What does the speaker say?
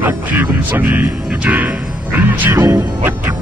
그 악기 음성이 이제 NG로 왔다.